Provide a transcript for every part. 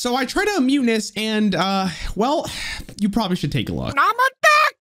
So I tried out Mutanus and, uh, well, you probably should take a look. I'm a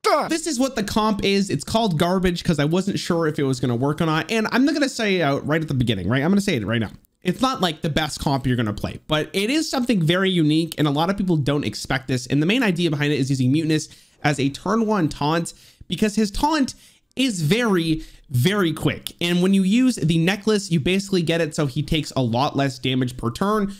doctor. This is what the comp is. It's called garbage because I wasn't sure if it was going to work or not. And I'm not going to say it out right at the beginning, right? I'm going to say it right now. It's not like the best comp you're going to play, but it is something very unique. And a lot of people don't expect this. And the main idea behind it is using Mutanus as a turn one taunt because his taunt is very, very quick. And when you use the necklace, you basically get it so he takes a lot less damage per turn,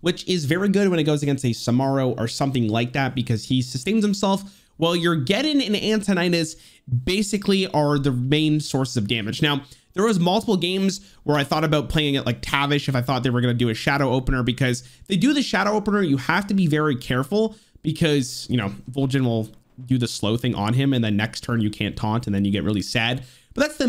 which is very good when it goes against a Samuro or something like that because he sustains himself while your Geddon and Antonidas basically are the main sources of damage. Now, there was multiple games where I thought about playing it like Tavish if I thought they were going to do a shadow opener because they do the shadow opener. You have to be very careful because, you know, Vol'jin will do the slow thing on him and then next turn you can't taunt and then you get really sad. But that's the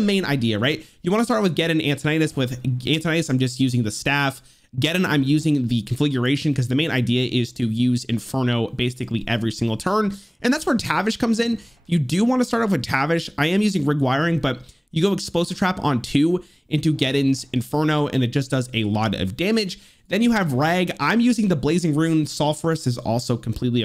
main idea, right? You want to start with Geddon Antonidas. With Antonidas, I'm just using the staff. Geddon, I'm using the configuration because the main idea is to use Inferno basically every single turn. And that's where Tavish comes in. You do want to start off with Tavish. I am using Rig Wiring, but you go Explosive Trap on two into Geddon's Inferno, and it just does a lot of damage. Then you have Rag. I'm using the Blazing Rune. Sulfuras is also completely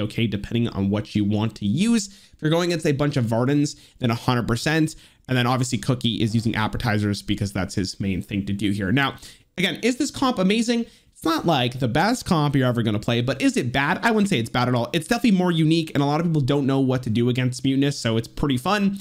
okay depending on what you want to use. If you're going against a bunch of Vardens, then 100%. And then obviously Cookie is using appetizers because that's his main thing to do here. Now, again, is this comp amazing? It's not like the best comp you're ever going to play, but is it bad? I wouldn't say it's bad at all. It's definitely more unique and a lot of people don't know what to do against Mutanus, so it's pretty fun.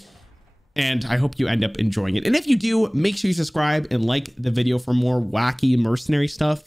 And I hope you end up enjoying it. And if you do, make sure you subscribe and like the video for more wacky mercenary stuff.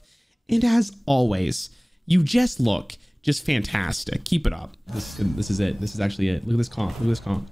And as always, you just look just fantastic. Keep it up. This, this is it. This is actually it. Look at this comp. Look at this comp.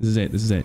This is it. This is it.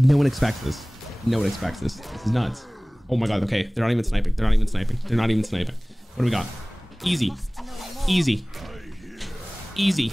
No one expects this. No one expects this. This is nuts. Oh my god, okay. They're not even sniping. They're not even sniping. They're not even sniping. What do we got? Easy. Easy. Easy.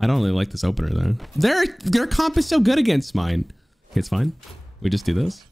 I don't really like this opener though. Their their comp is so good against mine. It's fine. We just do this.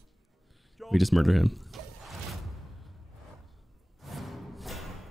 We just murder him.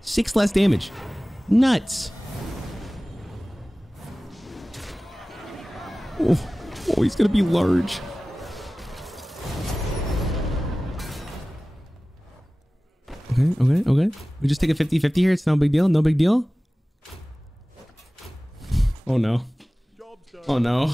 Six less damage. Nuts. Oh, oh he's gonna be large. Okay, okay, okay. We just take a 50-50 here. It's no big deal. No big deal. Oh no. Oh no.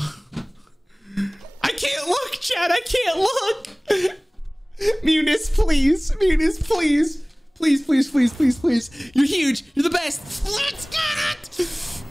I can't look, Chad. I can't look. Munis, please. Munis, please. Please, please, please, please, please. You're huge. You're the best. Let's get it.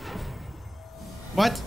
What?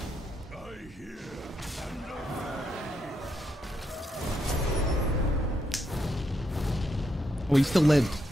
Oh, he still lived.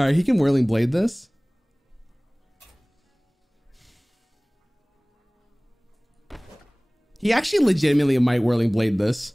All right, he can whirling blade this. He actually legitimately might whirling blade this.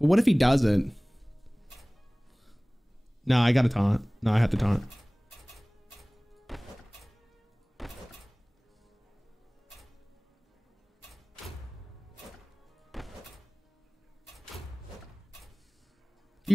But what if he doesn't? No, I got to taunt. No, I have to taunt.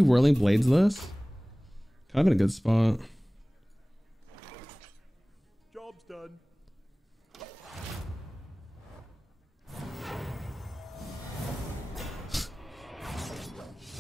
He whirling blades this? Kind of in a good spot. Job's done.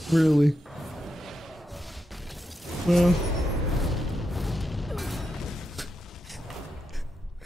Really? Well.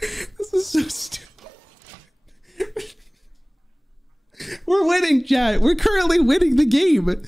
this is so stupid. We're winning, chat. We're currently winning the game.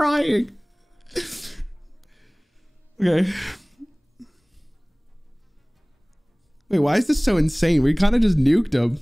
Crying. Okay. Wait, why is this so insane? We kind of just nuked him.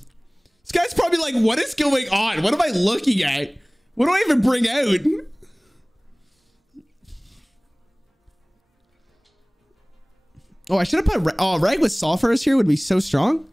This guy's probably like, what is going on? What am I looking at? What do I even bring out? Oh, I should have put... Oh, Rag with Sulfuras here would be so strong.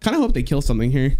Kind of hope they kill something here.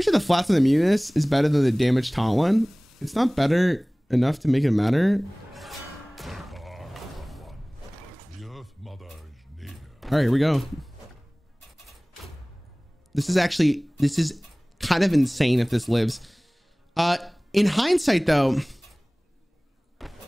Pretty sure the flats on the Munis is better than the damage taunt one. It's not better enough to make it matter. All right, here we go. This is actually this is kind of insane if this lives. Uh, in hindsight, though,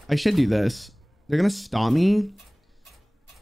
I should do this. They're gonna stop me.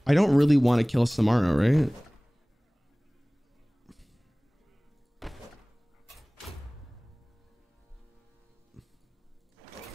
I don't really want to kill Samuro, right?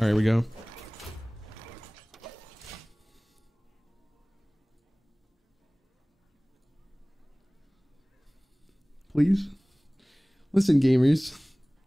All right, here we go. Please. Listen, gamers.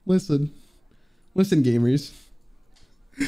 Listen. Listen, gamers.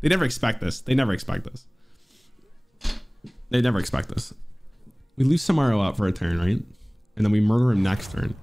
they never expect this. They never expect this. They never expect this. We lose Samuro out for a turn, right? And then we murder him next turn.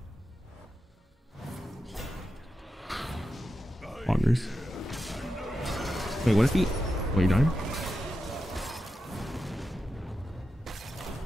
Wait, what if he... Wait, you died?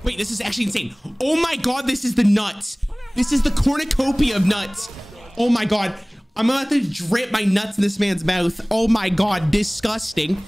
Wait, this is actually insane. Oh my god, this is the nuts. This is the cornucopia of nuts. Oh my god. I'm about to drip my nuts in this man's mouth. Oh my god, disgusting.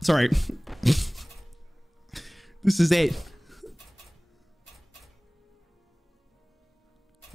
Sorry. this is it.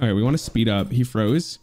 All right, we want to speed up. He froze.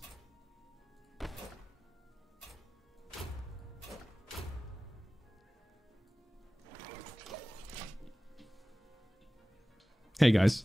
Hey guys.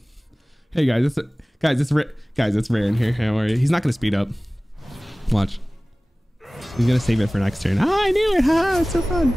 Hey guys, it's guys, it's guys, it's Rarran here. How are you? He's not gonna speed up. Watch. He's gonna save it for next turn. Ah, I knew it. Ha, it's so fun.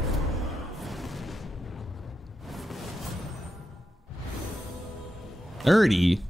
Thirty.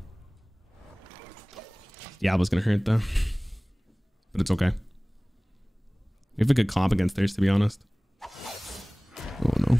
Diablo's gonna hurt though, but it's okay. We have a good comp against theirs, to be honest. Oh no.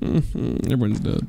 Mm-hmm. Everyone's dead.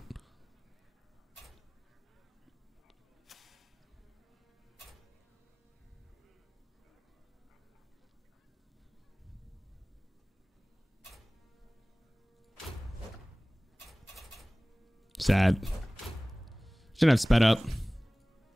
Sad. Shouldn't have sped up.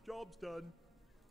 Job's done.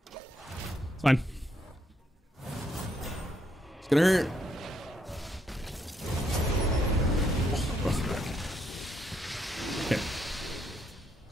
It's fine. It's gonna hurt.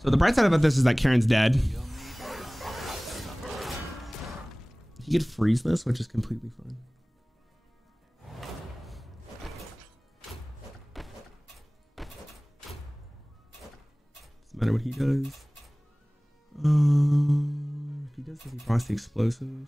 So the bright side about this is that Cairne's dead. He could freeze this, which is completely fine. Doesn't matter what he does. Um, if he does this, he the explosives.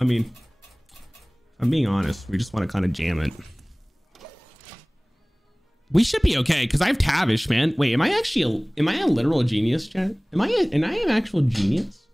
I mean, I'm being honest. We just want to kind of jam it. We should be okay because I have Tavish, man. Wait, am I actually a, am I a literal genius, chat? Am I a, am I an actual genius?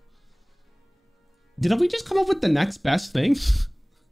Did we just come up with the next best thing?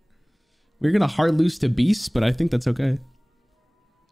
We're gonna hard lose to Beast, but I think that's okay.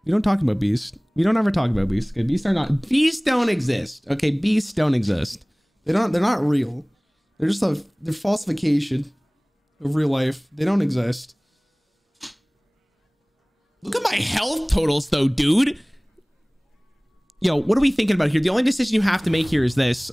We don't talk about Beast. We don't ever talk about Beast. Okay, Beasts are not Beasts don't exist. Okay, Beasts don't exist. They don't they're not real. They're just a they're falsification of real life. They don't exist. Look at my health totals though, dude. Yo, what are we thinking about here? The only decision you have to make here is this.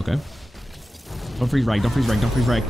Okay. Don't freeze right. Don't freeze right. Don't freeze right.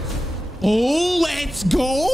Oh, let's go.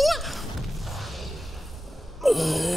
Oh,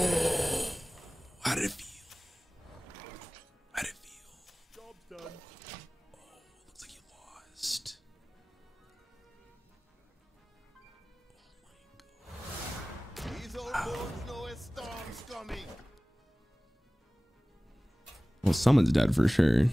someone's dead for sure.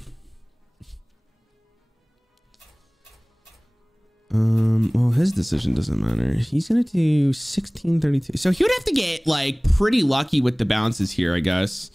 Um, well, his decision doesn't matter. He's gonna do 1632. So he would have to get like pretty lucky with the bounces here, I guess.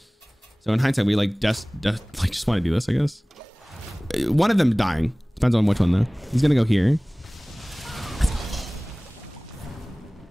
So in hindsight, we like just like just want to do this, I guess. Uh, One of them dying. Depends on which one though. He's gonna go here.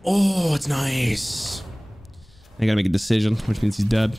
Oh, it's nice. I gotta make a decision, which means he's dead.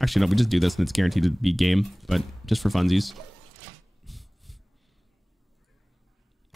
Actually, no, we just do this and it's guaranteed to be game, but just for funsies.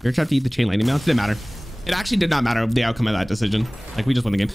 Bear trap to eat the chain lightning mount. Didn't matter. It actually did not matter the outcome of that decision. Like we just won the game.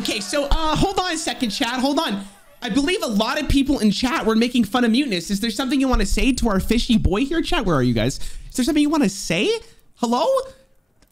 Okay, so uh, hold on a second, chat. Hold on. I believe a lot of people in chat were making fun of Mutanus. Is there something you want to say to our fishy boy here, chat? Where are you guys? Is there something you want to say? Hello?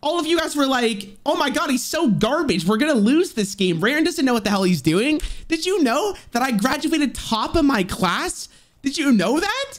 All of you guys were like, oh my god, he's so garbage. We're gonna lose this game. Rarran doesn't know what the hell he's doing. Did you know that I graduated top of my class? Did you know that?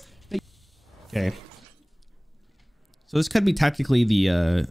Okay. So this could be technically the uh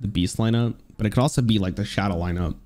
the beast lineup, but it could also be like the shadow lineup.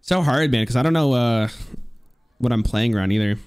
So hard, man, because I don't know uh what I'm playing around either.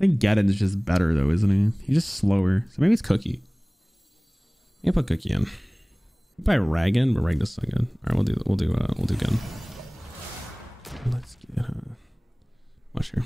I think Geddon is just better though, isn't he? He's just slower. So maybe it's Cookie. Yeah, put Cookie in. By Ragan, but Rag this again. All right, we'll do we'll do uh we'll do again. Let's get uh, watch here.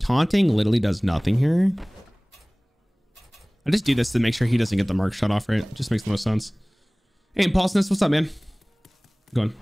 Taunting literally does nothing here. I just do this to make sure he doesn't get the mark shut off, right? It just makes the most sense. Hey, Impulseness, what's up, man? Go on.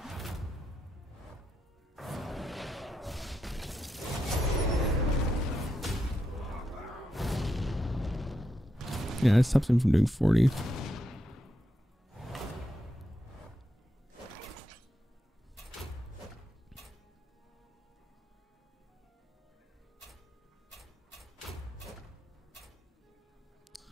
Yeah, it stops him from doing 40.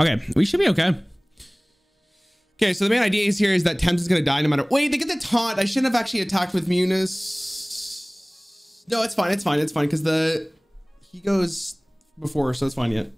Okay, we should be okay. Okay, so the main idea is here is that Thames is gonna die no matter. Wait, they get the taunt. I shouldn't have actually attacked with Munis. No, it's fine. It's fine. It's fine because the he goes before, so it's fine yet.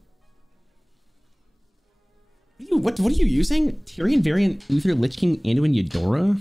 What are you what what are you using? Tyrael Varian Uther Lich King Anduin Eudora?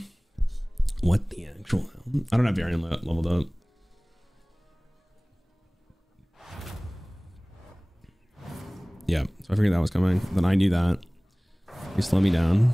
What the actual? I don't have Varian le- leveled up. Yeah, so I figured that was coming. Then I knew that. He slowed me down.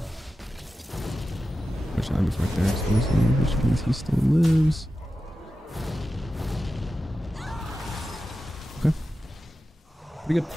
Which I'm right there, which means he still lives. Okay. Pretty good.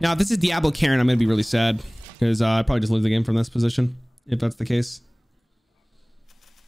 Now, if this is Diablo Cairne, I'm going to be really sad. Because uh, I probably just lose the game from this position. If that's the case.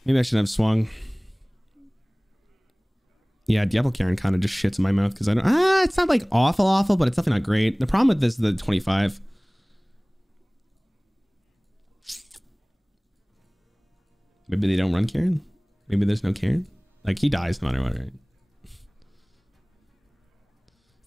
Maybe I should have swung. Yeah, Diablo Cairne kind of just shits in my mouth because I don't. Ah, it's not like awful, awful, but it's definitely not great. The problem with this is the 25. Maybe they don't run Cairne. Maybe there's no Cairne. Like he dies no matter what, right?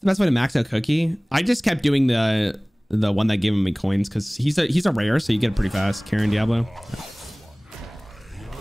The best way to max out Cookie. I just kept doing the the one that gave him me coins because he's a he's a rare, so you get it pretty fast. Cairne Diablo.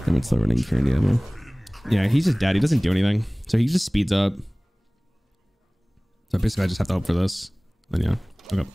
I'm still running Cairne Diablo. Yeah, he's just dead. He doesn't do anything. So he just speeds up. So basically I just have to hope for this. Then yeah. Okay.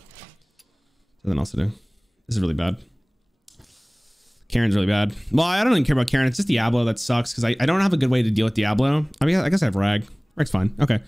Nothing else to do. This is really bad. Cairne's really bad. Well, I don't even care about Cairne. It's just Diablo that sucks because I, I don't have a good way to deal with Diablo. I mean, I guess I have Rag. Rag's fine. Okay.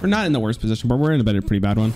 We're not in the worst position, but we're in a better, pretty bad one.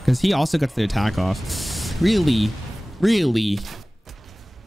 Because he also gets the attack off. Really? Really?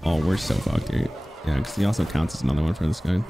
Oh, we're so fucked, dude. Yeah, because he also counts as another one for this guy.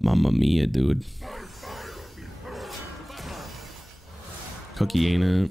Mamma mia, dude. Cookie ain't it?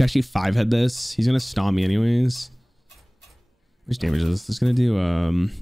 Actually five head this. He's gonna stomp me anyways. Which damage is this? This is gonna do um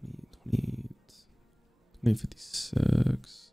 20, 28, 56.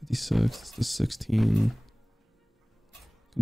56, that's the 16.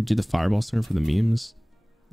Do the fireball turn for the memes.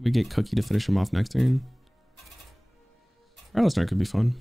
We get Cookie to finish him off next turn. Fireball start could be fun.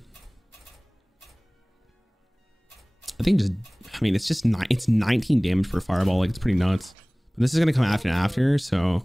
I think just, I mean, it's just nine, it's 19 damage per fireball. Like it's pretty nuts. But this is going to come after and after. So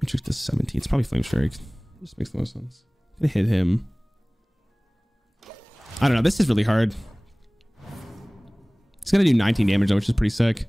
Matrix to 17. It's probably Flame Strike. Just makes the most sense. Gonna hit him. I don't know. This is really hard. It's going to do 19 damage, though, which is pretty sick.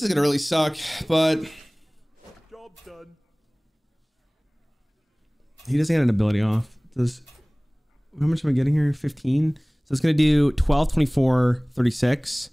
This is gonna really suck, but he doesn't get an ability off. Does how much am I getting here? 15. So it's gonna do 12, 24, 36.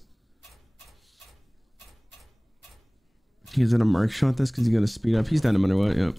He's gonna mark shot this because he's gonna speed up. He's done no matter what. Yep.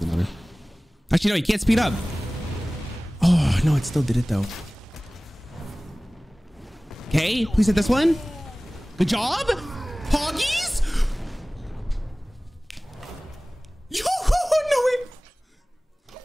Matter. Actually, no, he can't speed up. Oh no, it still did it though. Okay, please hit this one. Good job, Hoggies. Yo, no way.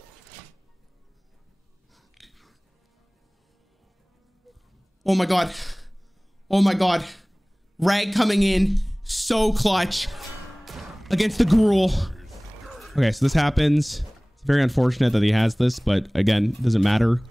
Oh my god. Oh my god. Rag coming in so clutch against the Gruul. Okay, so this happens. It's very unfortunate that he has this, but again, doesn't matter.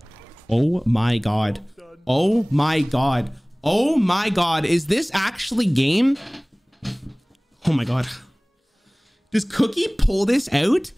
Oh my god. Oh my god. Oh my god. Is this actually game? Oh my god. Does Cookie pull this out?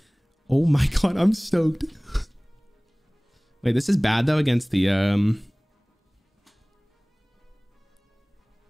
Oh my god, I'm stoked. Wait, this is bad though against the um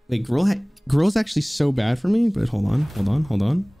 Wait, ha- Gruul's actually so bad for me, but hold on, hold on, hold on.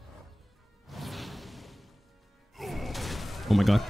Oh my god.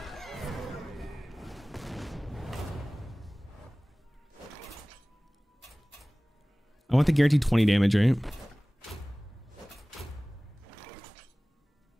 I want the guaranteed 20 damage, right?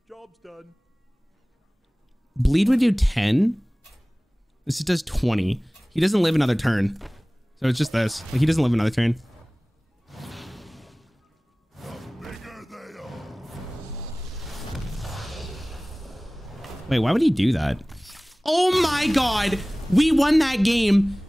Job's done. Bleed would do 10. This does 20. He doesn't live another turn. So it's just this. Like he doesn't live another turn. Bigger they are. Wait, why would he do that? Oh my god. We won that game.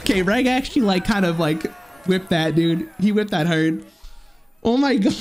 Okay, Reg actually like kind of like whipped that dude. He whipped that hard. Oh my god.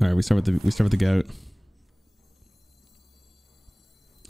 All right, we start with the we start with the goat.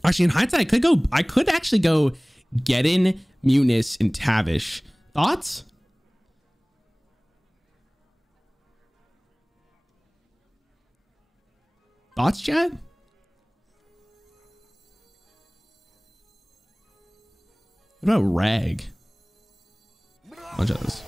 Actually, in hindsight, I could go. I could actually go Geddon, Munis, and Tavish. Thoughts? Thoughts, Chad? What about Rag? Watch out this.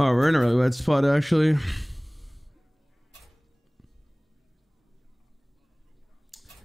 Oh, we're in a really bad spot, actually.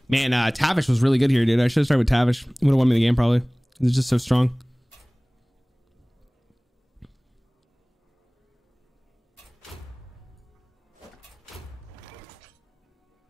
Man, uh, Tavish was really good here, dude. I should have started with Tavish. Would have won me the game, probably. He's just so strong.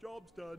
Job's done.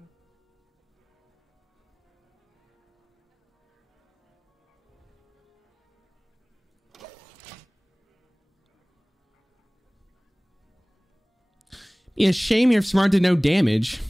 Be a shame you're smart to know damage.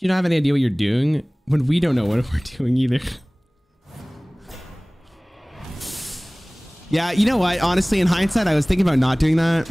You don't have any idea what you're doing when we don't know what we're doing either. Yeah, you know what? Honestly, in hindsight, I was thinking about not doing that.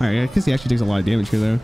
All right, because he actually takes a lot of damage here, though.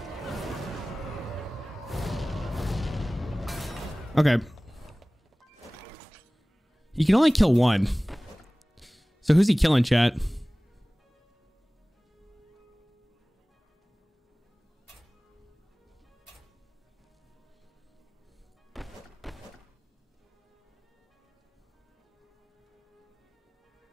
Okay. He can only kill one. So who's he killing, chat?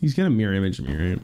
He's gonna mirror image me, right?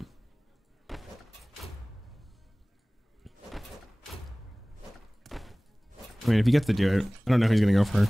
I mean, if he gets to do it, I don't know who he's gonna go for.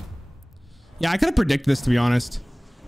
Yeah, I could have predicted this to be honest,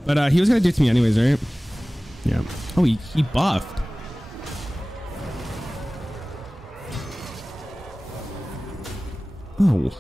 but uh, he was gonna do it to me anyways, right? Yeah. Oh, he he buffed. Oh.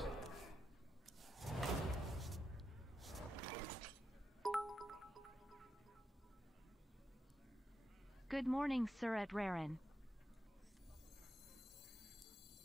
Good morning, Sir at Rarran.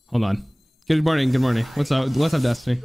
Hold on. Good morning. Good morning. What's up? What's up, Destiny?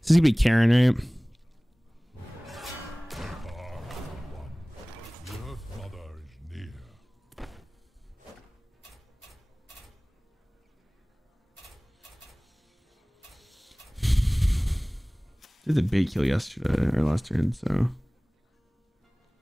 This is gonna be Cairne, right? The Earth Mother is near. Did the big kill yesterday or last turn, so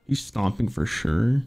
he's stomping for sure.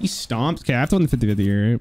He stomps. Okay, I have to win the 50 50 here, right?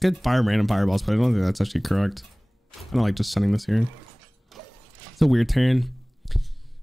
Good fire random fireballs, but I don't think that's actually correct. I don't like just sending this here. It's a weird turn.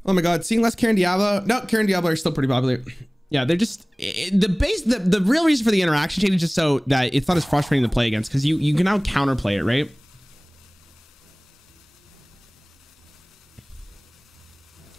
Oh my god, seeing less Cairne Diablo. No, Cairne Diablo are still pretty popular. Yeah, they're just the base. The, the real reason for the interaction change is just so that it's not as frustrating to play against because you you can now counterplay it, right?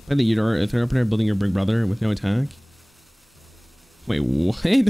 By the if they're opener building your big brother with no attack. Wait, what?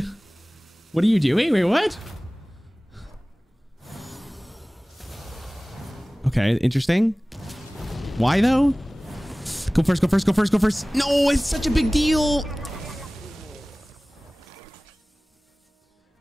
What are you doing? Wait, what? Okay, interesting. Why though? Go first, go first, go first, go first. No, it's such a big deal.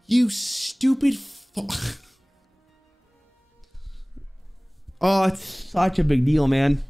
You stupid fu- Oh, it's such a big deal, man.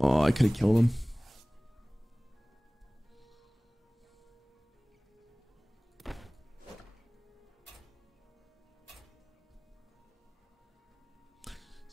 Oh, I could have killed him.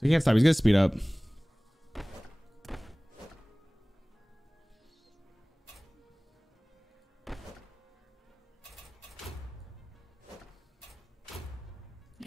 He can't stop. He's gonna speed up.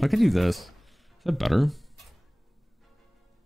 I could do this. Is that better?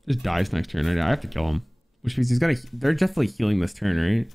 Just dies next turn. I I have to kill him. Which means he's got to. They're definitely healing this turn, right?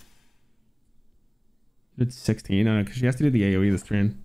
It's 16. I don't know, because she has to do the AoE this turn.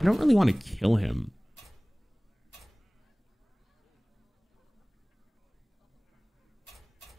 I don't really want to kill him.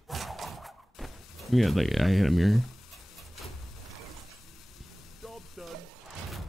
Oh, yeah, like I hit a mirror.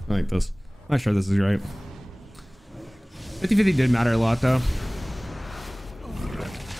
I like this. I'm not sure this is right. 50 50 did matter a lot though.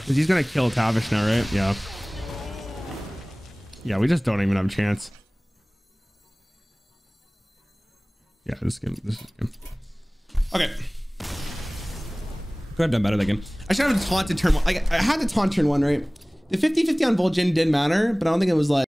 Because he's gonna kill Tavish now, right? Yeah. Yeah, we just don't even have a chance. Yeah, this game, this is game. Okay. Could have done better that game. I should have taunted turn one. Like, I had to taunt turn one, right? The 50 50 on Vol'jin did matter, but I don't think it was like.